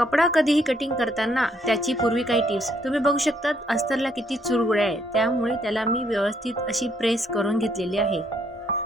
कपडा कधीही कटिंग करताना त्याची पूर्वी काही टिप्स तुम्ही बघू शकतात अस्तरला किती चुरगुळ्या आहे त्यामुळे त्याला मी व्यवस्थित अशी प्रेस करून घेतलेली आहे.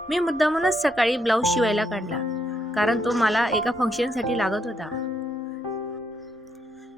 मी मुद्दामूनच सकाळी ब्लाऊज शिवायला काढला कारण तो मला एका फंक्शनसाठी लागत होता.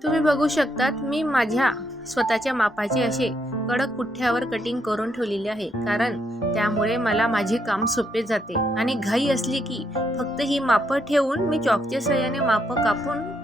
तुम्ही बघू शकतात मी माझ्या स्वतःच्या मापाचे असे कडक पुठ्ठ्यावर कटिंग करून ठेवलेली आहे कारण त्यामुळे मला माझे काम सोपे जाते. आणि घाई असली की फक्त ही मापं ठेवून मी चॉकच्या सहाय्याने मापं कापून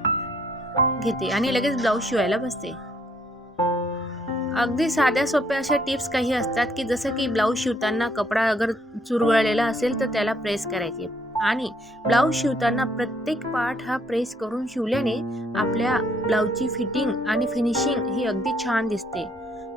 घेते आणि लगेच ब्लाऊज शिवायला बसते. अगदी साध्या सोप्या अशा टिप्स काही असतात की जसं की ब्लाऊज शिवताना कपडा अगर चुरगळलेला असेल तर त्याला प्रेस करायचे. आणि ब्लाऊज शिवताना प्रत्येक पार्ट हा प्रेस करून शिवल्याने आपल्या ब्लाऊजची फिटिंग आणि फिनिशिंग ही अगदी छान दिसते.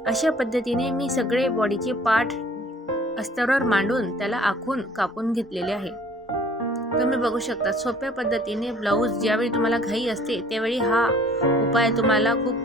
अशा पद्धतीने मी सगळे बॉडीचे पार्ट अस्तरावर मांडून त्याला आखून कापून घेतलेले आहे. तुम्ही बघू शकता सोप्या पद्धतीने ब्लाऊज ज्यावेळी तुम्हाला घाई असते त्यावेळी हा उपाय तुम्हाला खूप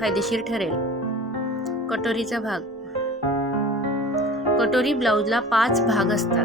फायदेशीर ठरेल. कटोरीचा भाग. कटोरी ब्लाऊजला पाच भाग असतात.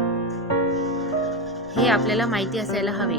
हे आपल्याला माहिती असायला हवे.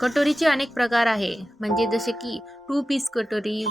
कटोरीचे अनेक प्रकार आहे. म्हणजे जसे की टू पीस कटोरी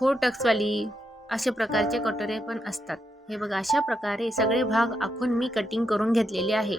फोर टक्सवाली अशा प्रकारचे कटोरे पण असतात. हे बघा अशा प्रकारे सगळे भाग आखून मी कटिंग करून घेतलेले आहे.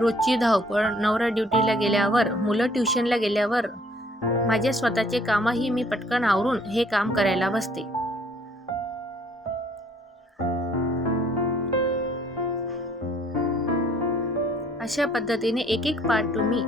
रोजची धावपळ नवरा ड्युटीला गेल्यावर मुलं ट्युशनला गेल्यावर माझे स्वतःचे कामही मी पटकन आवरून हे काम करायला बसते. अशा पद्धतीने एक एक पार्ट तुम्ही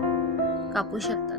कापू शकतात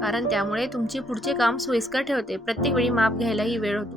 कारण त्यामुळे तुमचे पुढचे काम सोयीस्कर ठेवते प्रत्येक वेळी माप घ्यायलाही वेळ होतो.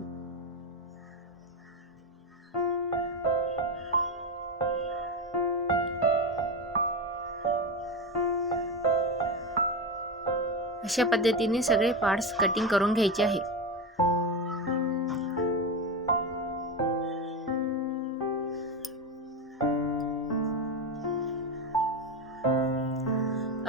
अशा पद्धतीने सगळे पार्ट्स कटिंग करून घ्यायचे आहे.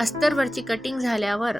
अस्तरवरची कटिंग झाल्यावर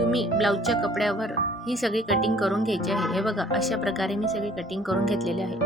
तुम्ही ब्लाऊजच्या कपड्यावर ही सगळी कटिंग करून घ्यायची आहे. हे बघा अशा प्रकारे मी सगळी कटिंग करून घेतलेली आहे.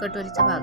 कटोरीचा भाग.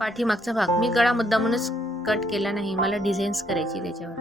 पाठीमागचा भाग. मी गळा मुद्दामूनच कट केला नाही. मला डिझाईन्स करायची त्याच्यावर.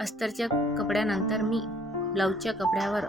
अस्तरच्या कपड्यानंतर मी ब्लाऊजच्या कपड्यावर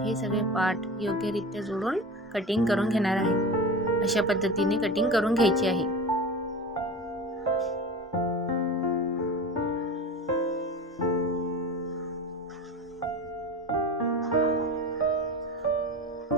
हे सगळे पार्ट योग्यरित्या जोडून कटिंग करून घेणार आहे. अशा पद्धतीने कटिंग करून घ्यायची आहे.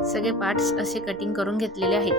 सगळे पार्ट्स असे कटिंग करून घेतलेले आहेत.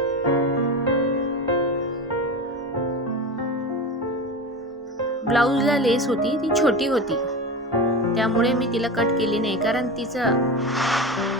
ब्लाऊजला लेस होती ती छोटी होती. त्यामुळे मी तिला कट केली नाही कारण तिचं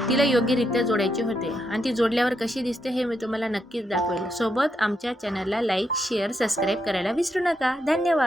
तिला योग्यरित्या जोडायचे होते. आणि ती जोडल्यावर कशी दिसते हे मी तुम्हाला नक्कीच दाखवेल. सोबत आमच्या चॅनलला लाईक शेअर सबस्क्राईब करायला विसरू नका. धन्यवाद!